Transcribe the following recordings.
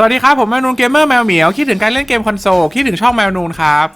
สวัสดีครับ ผมแมวนูนเกมเมอร์แมวเหมียวคิดถึงการเล่นเกมคอนโซลคิดถึงช่องแมวนูนครับ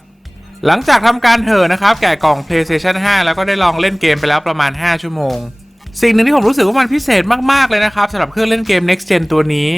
หลังจากทำการเถอะนะครับ แกะกล่อง PlayStation 5 แล้วก็ได้ลองเล่นเกมไปแล้วประมาณ 5 ชั่วโมง สิ่งหนึ่งที่ผมรู้สึกว่ามันพิเศษมาก ๆ เลยนะครับสำหรับเครื่องเล่นเกม Next Gen ตัวนี้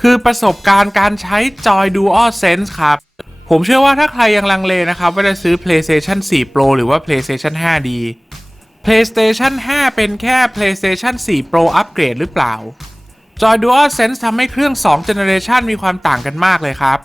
คือประสบการณ์การใช้จอย Dual Sense ครับ ผมเชื่อว่าถ้าใครยังลังเลนะครับว่าจะซื้อ PlayStation 4 Pro หรือว่า PlayStation 5 ดี PlayStation 5 เป็นแค่ PlayStation 4 Pro อัปเกรดหรือเปล่า จอย Dual Sense ทำให้เครื่อง 2 Generation มีความต่างกันมากเลยครับ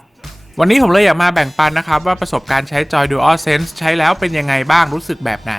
วันนี้ผมเลยอยากมาแบ่งปันนะครับ ว่าประสบการณ์ใช้จอย Dual Sense ใช้แล้วเป็นยังไงบ้างรู้สึกแบบไหน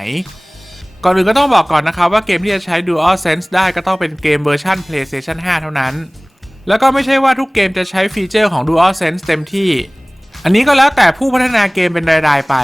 ก่อนอื่นก็ต้องบอกก่อนนะครับ ว่าเกมที่จะใช้ Dual Sense ได้ก็ต้องเป็นเกมเวอร์ชัน PlayStation 5 เท่านั้น แล้วก็ไม่ใช่ว่าทุกเกมจะใช้ฟีเจอร์ของ Dual Sense เต็มที่ อันนี้ก็แล้วแต่ผู้พัฒนาเกมเป็นรายๆไป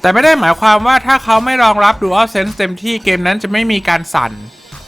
แต่ไม่ได้หมายความว่าถ้าเขาไม่รองรับ Dual Sense เต็มที่เกมนั้นจะไม่มีการสั่น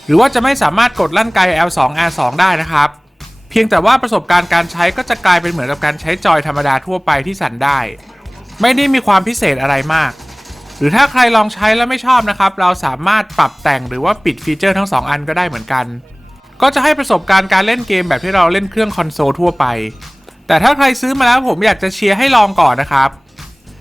หรือว่าจะไม่สามารถกดลั่นไก L2 R2 ได้นะครับ เพียงแต่ว่าประสบการณ์การใช้ก็จะกลายเป็นเหมือนกับการใช้จอยธรรมดาทั่วไปที่สั่นได้ ไม่ได้มีความพิเศษอะไรมาก หรือถ้าใครลองใช้แล้วไม่ชอบนะครับ เราสามารถปรับแต่งหรือว่าปิดฟีเจอร์ทั้ง 2 อันก็ได้เหมือนกัน ก็จะให้ประสบการณ์การเล่นเกมแบบที่เราเล่นเครื่องคอนโซลทั่วไป แต่ถ้าใครซื้อมาแล้วผมอยากจะเชียร์ให้ลองก่อนนะครับ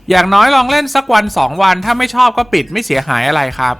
อย่างน้อยลองเล่นสักวัน 2 วัน ถ้าไม่ชอบก็ปิดไม่เสียหายอะไรครับ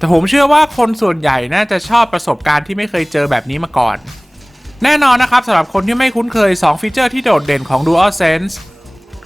แต่ผมเชื่อว่าคนส่วนใหญ่น่าจะชอบประสบการณ์ที่ไม่เคยเจอแบบนี้มาก่อน แน่นอนนะครับสำหรับคนที่ไม่คุ้นเคย 2 ฟีเจอร์ที่โดดเด่นของ DualSense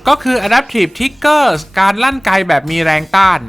ก็คือ Adaptive Triggers การลั่นไกแบบมีแรงต้าน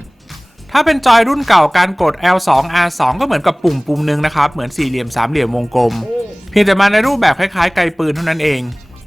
ถ้าเป็นจอยรุ่นเก่าการกด L2 R2 ก็เหมือนกับปุ่มปุ่มหนึ่งนะครับ เหมือนสี่เหลี่ยมสามเหลี่ยมวงกลม เพียงแต่มาในรูปแบบคล้ายๆไกลปืนเท่านั้นเอง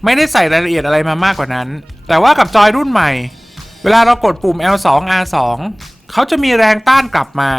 ไม่ได้ใส่รายละเอียดอะไรมามากกว่านั้น แต่ว่ากับจอยรุ่นใหม่ เวลาเรากดปุ่ม L2 R2 เขาจะมีแรงต้านกลับมา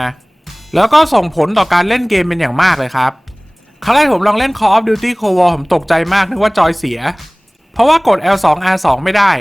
แล้วก็ส่งผลต่อการเล่นเกมเป็นอย่างมากเลยครับครั้งแรกผมลองเล่น Call of Duty Cold War ผมตกใจมากนึกว่าจอยเสีย เพราะว่ากด L2 R2 ไม่ได้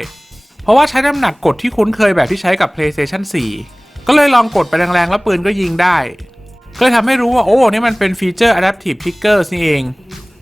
เพราะว่าใช้น้ำหนักกดที่คุ้นเคยแบบที่ใช้กับ PlayStation 4 ก็เลยลองกดไปแรงๆ แล้วปืนก็ยิงได้ ก็เลยทำให้รู้ว่า โอ้ นี่มันเป็นฟีเจอร์ Adaptive Triggers นี่เอง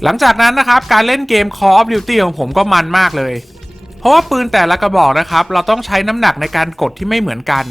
หลังจากนั้นนะครับ การเล่นเกม Call of Duty ของผมก็มันมากเลย เพราะว่าปืนแต่ละกระบอกนะครับ เราต้องใช้น้ำหนักในการกดที่ไม่เหมือนกัน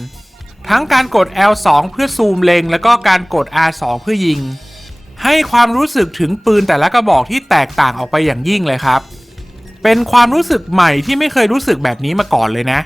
ทั้งการกด L2 เพื่อซูมเล็ง แล้วก็การกด R2 เพื่อยิง ให้ความรู้สึกถึงปืนแต่ละกระบอกที่แตกต่างออกไปอย่างยิ่งเลยครับ เป็นความรู้สึกใหม่ที่ไม่เคยรู้สึกแบบนี้มาก่อนเลยนะ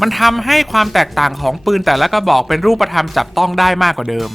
มันทำให้ความแตกต่างของปืนแต่ละกระบอกเป็นรูปธรรมจับต้องได้มากกว่าเดิม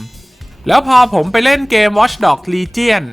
แล้วพอผมไปเล่นเกม Watch Dogs Legion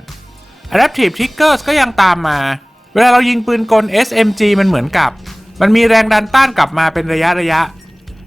Adaptive Triggers ก็ยังตามมา เวลาเรายิงปืนกล SMG มันเหมือนกับ มันมีแรงดันต้านกลับมาเป็นระยะระยะ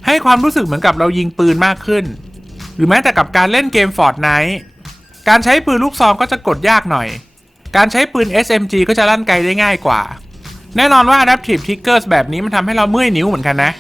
ให้ความรู้สึกเหมือนกับเรายิงปืนมากขึ้น หรือแม้แต่กับการเล่นเกม Fortnite การใช้ปืนลูกซองก็จะกดยากหน่อย การใช้ปืน SMG ก็จะลั่นไกลได้ง่ายกว่า แน่นอนว่า Adaptive Triggers แบบนี้มันทำให้เราเมื่อยนิ้วเหมือนกันนะ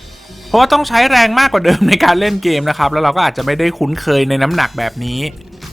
เพราะว่าต้องใช้แรงมากกว่าเดิมในการเล่นเกมนะครับ แล้วเราก็อาจจะไม่ได้คุ้นเคยในน้ำหนักแบบนี้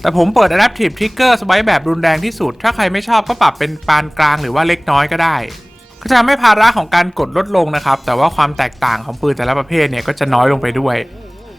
แต่ผมเปิด Adaptive Triggers ไว้แบบรุนแรงที่สุด ถ้าใครไม่ชอบก็ปรับเป็นปานกลางหรือว่าเล็กน้อยก็ได้ ก็จะทำให้ภาระของการกดลดลงนะครับ แต่ว่าความแตกต่างของปืนแต่ละประเภทเนี่ยก็จะน้อยลงไปด้วย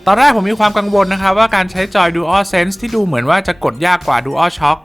ตอนแรกผมมีความกังวลนะครับว่าการใช้จอย Dual Sense ที่ดูเหมือนว่าจะกดยากกว่า Dual Shock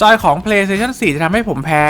จอยของ PlayStation 4 จะทำให้ผมแพ้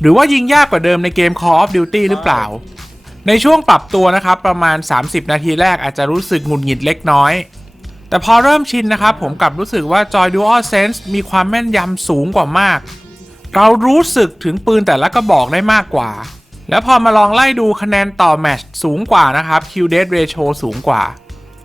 หรือว่ายิงยากกว่าเดิมในเกม Call of Duty หรือเปล่า ในช่วงปรับตัวนะครับประมาณ 30 นาทีแรกอาจจะรู้สึกหงุดหงิดเล็กน้อย แต่พอเริ่มชินนะครับผมกลับรู้สึกว่าจอย Dual Sense มีความแม่นยำสูงกว่ามาก เรารู้สึกถึงปืนแต่ละกระบอกได้มากกว่า แล้วพอมาลองไล่ดูคะแนนต่อแมตช์สูงกว่านะครับ Q Death Ratio สูงกว่า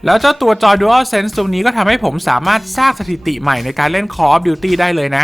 แล้วเจ้าตัวจอย Dual Sense ตรงนี้ก็ทำให้ผมสามารถสร้างสถิติใหม่ในการเล่น Call of Duty ได้เลยนะ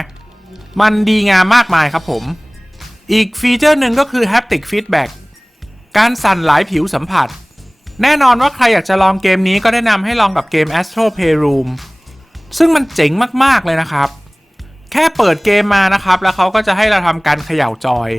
มันดีงามมากมายครับผม อีกฟีเจอร์หนึ่งก็คือ Haptic Feedback การสั่นหลายผิวสัมผัส แน่นอนว่าใครอยากจะลองเกมนี้ก็แนะนำให้ลองกับเกม Astro Playroom ซึ่งมันเจ๋งมาก ๆ เลยนะครับ แค่เปิดเกมมานะครับ แล้วเขาก็จะให้เราทำการเขย่าจอย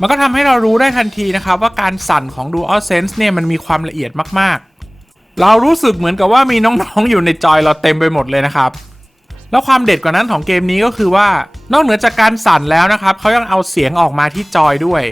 มันก็ทำให้เรารู้ได้ทันทีนะครับ ว่าการสั่นของ DualSense เนี่ยมันมีความละเอียดมากๆ เรารู้สึกเหมือนกับว่ามีน้องๆอยู่ในจอยเราเต็มไปหมดเลยนะครับแล้วความเด็ดกว่านั้นของเกมนี้ก็คือว่านอกเหนือจากการสั่นแล้วนะครับเขายังเอาเสียงออกมาที่จอยด้วย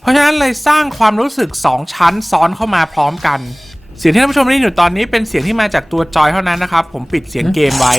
เพราะฉะนั้นเลยสร้างความรู้สึก 2 ชั้นซ้อนเข้ามาพร้อมกัน เสียงที่ท่านผู้ชมได้ยินอยู่ตอนนี้เป็นเสียงที่มาจากตัวจอยเท่านั้นนะครับ ผมปิดเสียงเกมไว้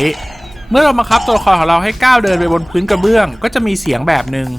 เมื่อเรามาคับตัวละครของเราให้ก้าวเดินไปบนพื้นกระเบื้อง ก็จะมีเสียงแบบหนึ่ง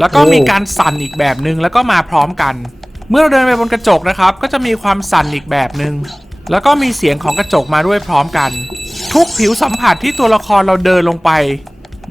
แล้วก็มีการสั่นอีกแบบหนึ่งแล้วก็มาพร้อมกัน เมื่อเราเดินไปบนกระจกนะครับ ก็จะมีความสั่นอีกแบบหนึ่งแล้วก็มีเสียงของกระจกมาด้วยพร้อมกัน ทุกผิวสัมผัสที่ตัวละครเราเดินลงไป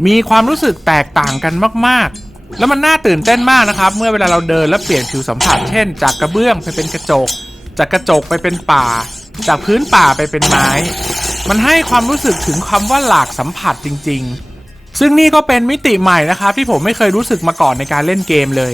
มีความรู้สึกแตกต่างกันมากๆ แล้วมันน่าตื่นเต้นมากนะครับ เมื่อเวลาเราเดินแล้วเปลี่ยนผิวสัมผัส เช่น จากกระเบื้องไปเป็นกระจก จากกระจกไปเป็นป่า จากพื้นป่าไปเป็นไม้ มันให้ความรู้สึกถึงคำว่าหลากสัมผัสจริง ๆ ซึ่งนี่ก็เป็นมิติใหม่นะครับที่ผมไม่เคยรู้สึกมาก่อนในการเล่นเกมเลย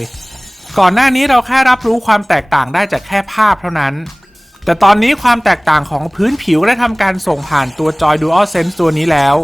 ก่อนหน้านี้เราแค่รับรู้ความแตกต่างได้จากแค่ภาพเท่านั้น แต่ตอนนี้ความแตกต่างของพื้นผิวได้ทำการส่งผ่านตัวจอย DualSense ตัวนี้แล้ว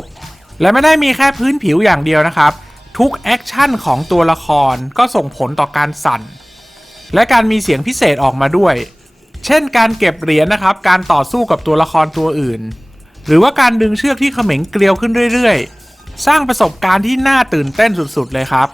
และไม่ได้มีแค่พื้นผิวอย่างเดียวนะครับ ทุกแอคชั่นของตัวละครก็ส่งผลต่อการสั่น และการมีเสียงพิเศษออกมาด้วย เช่นการเก็บเหรียญนะครับ การต่อสู้กับตัวละครตัวอื่น หรือว่าการดึงเชือกที่เขม็งเกลียวขึ้นเรื่อยๆ สร้างประสบการณ์ที่น่าตื่นเต้นสุดๆเลยครับ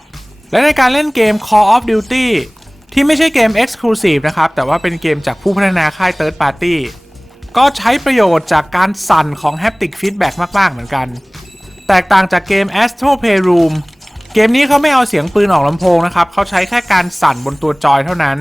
และในการเล่นเกม Call of Duty ที่ไม่ใช่เกม Exclusive นะครับ แต่ว่าเป็นเกมจากผู้พัฒนาค่าย Third Party ก็ใช้ประโยชน์จากการสั่นของ Haptic Feedback มากๆ เหมือนกัน แตกต่างจากเกม Astro Playroom เกมนี้เขาไม่เอาเสียงปืนออกลำโพงนะครับเขาใช้แค่การสั่นบนตัวจอยเท่านั้น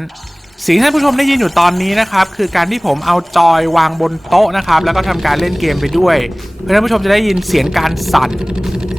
สิ่งที่ท่านผู้ชมได้ยินอยู่ตอนนี้นะครับคือการที่ผมเอาจอยวางบนโต๊ะนะครับแล้วก็ทำการเล่นเกมไปด้วยเพื่อท่านผู้ชมจะได้ยินเสียงการสั่น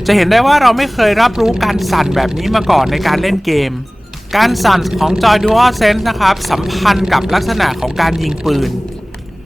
จะเห็นได้ว่าเราไม่เคยรับรู้การสั่นแบบนี้มาก่อนในการเล่นเกม การสั่นของจอย DualSense นะครับสัมพันธ์กับลักษณะของการยิงปืน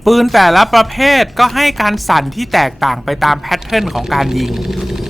ปืนแต่ละประเภทก็ให้การสั่นที่แตกต่างไปตามแพทเทิร์นของการยิง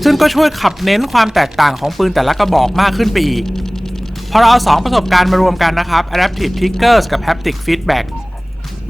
ซึ่งก็ช่วยขับเน้นความแตกต่างของปืนแต่ละกระบอกมากขึ้นไปอีก พอเราเอาสองประสบการณ์มารวมกันนะครับ Adaptive Triggers กับ Haptic Feedback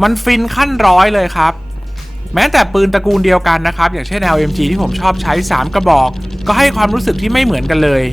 มันฟินขั้นร้อยเลยครับ แม้แต่ปืนตระกูลเดียวกันนะครับ อย่างเช่น LMG ที่ผมชอบใช้ 3 กระบอก ก็ให้ความรู้สึกที่ไม่เหมือนกันเลย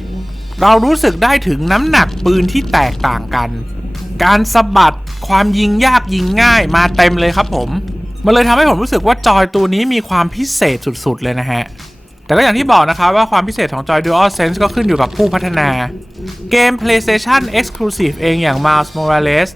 เรารู้สึกได้ถึงน้ำหนักปืนที่แตกต่างกัน การสะบัดความยิงยากยิงง่ายมาเต็มเลยครับผม มันเลยทำให้ผมรู้สึกว่าจอยตัวนี้มีความพิเศษสุดๆเลยนะฮะ แต่ก็อย่างที่บอกนะครับว่าความพิเศษของจอย DualSense ก็ขึ้นอยู่กับผู้พัฒนา เกม PlayStation Exclusive เองอย่าง Miles Morales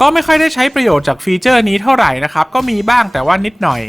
ก็ไม่ค่อยได้ใช้ประโยชน์จากฟีเจอร์นี้เท่าไหร่นะครับ ก็มีบ้างแต่ว่านิดหน่อย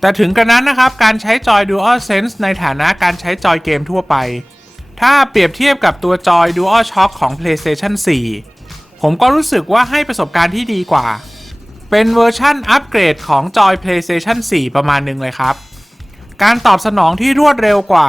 แต่ถึงกระนั้นนะครับ การใช้จอย DualSense ในฐานะการใช้จอยเกมทั่วไป ถ้าเปรียบเทียบกับตัวจอย DualShock ของ PlayStation 4 ผมก็รู้สึกว่าให้ประสบการณ์ที่ดีกว่า เป็นเวอร์ชั่นอัปเกรดของจอย PlayStation 4 ประมาณหนึงเลยครับ การตอบสนองที่รวดเร็วกว่า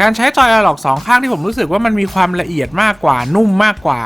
การใช้จอยอนาล็อกสองข้างที่ผมรู้สึกว่ามันมีความละเอียดมากกว่านุ่มมากกว่า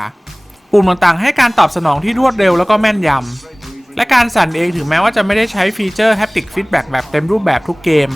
ปุ่มต่างๆ ให้การตอบสนองที่รวดเร็วแล้วก็แม่นยำและการสั่นเองถึงแม้ว่าจะไม่ได้ใช้ฟีเจอร์ Haptic Feedback แบบเต็มรูปแบบทุกเกม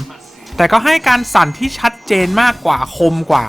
แต่ก็ให้การสั่นที่ชัดเจนมากกว่าคมกว่า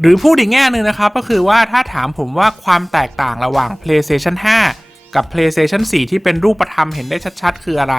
หรือพูดอีกแง่หนึ่งนะครับก็คือว่าถ้าถามผมว่าความแตกต่างระหว่าง PlayStation 5 กับ PlayStation 4 ที่เป็นรูปธรรมเห็นได้ชัด ๆ คืออะไร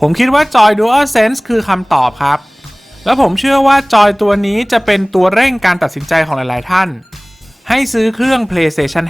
ผมคิดว่าจอย DualSense คือคำตอบครับ แล้วผมเชื่อว่าจอยตัวนี้จะเป็นตัวเร่งการตัดสินใจของหลาย ๆ ท่าน ให้ซื้อเครื่อง PlayStation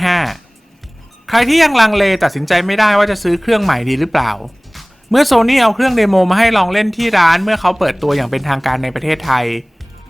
5 ใครที่ยังลังเลตัดสินใจไม่ได้ว่าจะซื้อเครื่องใหม่ดีหรือเปล่า เมื่อ Sony เอาเครื่องเดโมมาให้ลองเล่นที่ร้านเมื่อเขาเปิดตัวอย่างเป็นทางการในประเทศไทย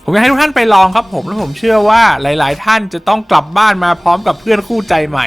ผมอยากให้ทุกท่านไปลองครับผมและผมเชื่อว่าหลาย ๆ ท่านจะต้องกลับบ้านมาพร้อมกับเพื่อนคู่ใจใหม่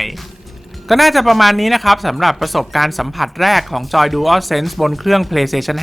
ก็น่าจะประมาณนี้นะครับสำหรับประสบการณ์สัมผัสแรกของ Joy DualSense บนเครื่อง PlayStation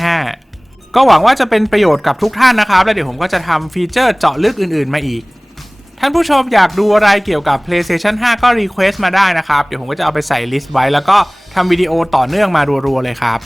5 ก็หวังว่าจะเป็นประโยชน์กับทุกท่านนะครับ และเดี๋ยวผมก็จะทำฟีเจอร์เจาะลึกอื่นๆมาอีก ท่านผู้ชมอยากดูอะไรเกี่ยวกับ PlayStation 5 ก็รีเควสต์มาได้นะครับ เดี๋ยวผมก็จะเอาไปใส่ลิสต์ไว้ แล้วก็ทำวิดีโอต่อเนื่องมารัวๆเลยครับ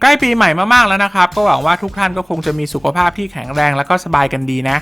ใกล้ปีใหม่มากๆแล้วนะครับ ก็หวังว่าทุกท่านก็คงจะมีสุขภาพที่แข็งแรงแล้วก็สบายกันดีนะ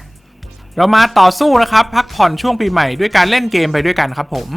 เรามาต่อสู้นะครับ พักผ่อนช่วงปีใหม่ด้วยการเล่นเกมไปด้วยกันครับผม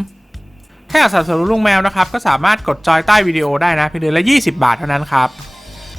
ถ้าอยากสนับสนุนลุงแมวนะครับ ก็สามารถกดจอยใต้วิดีโอได้นะเพียงเดือนละ 20 บาทเท่านั้นครับ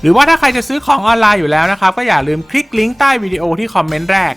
หรือว่าถ้าใครจะซื้อของออนไลน์อยู่แล้วนะครับ ก็อย่าลืมคลิกลิงก์ใต้วิดีโอที่คอมเมนต์แรก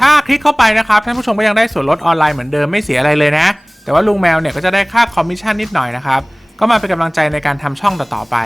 ถ้าคลิกเข้าไปนะครับท่านผู้ชมก็ยังได้ส่วนลดออนไลน์เหมือนเดิมไม่เสียอะไรเลยนะ แต่ว่าลุงแมวเนี่ยก็จะได้ค่าคอมมิชชั่นนิดหน่อยนะครับก็มาเป็นกำลังใจในการทำช่องต่อๆไป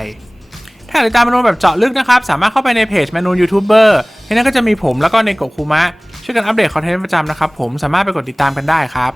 ถ้าอยากติดตามเมนูแบบเจาะลึกนะครับ สามารถเข้าไปในเพจเมนูยูทูบเบอร์ที่นั่นก็จะมีผมแล้วก็ในกบคูมะ ช่วยกันอัปเดตคอนเทนต์ประจำนะครับ ผมสามารถไปกดติดตามกันได้ครับ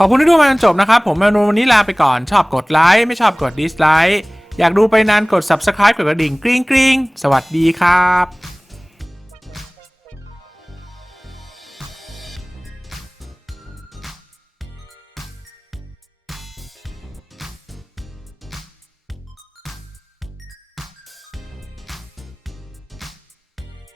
ขอบคุณที่ดูมาจนจบนะครับ ผมเมนูวันนี้ลาไปก่อน ชอบกดไลค์ไม่ชอบกดดิสไลค์อยากดูไปนานกด subscribe กดกระดิ่งกริ๊งกริ๊งสวัสดีครับ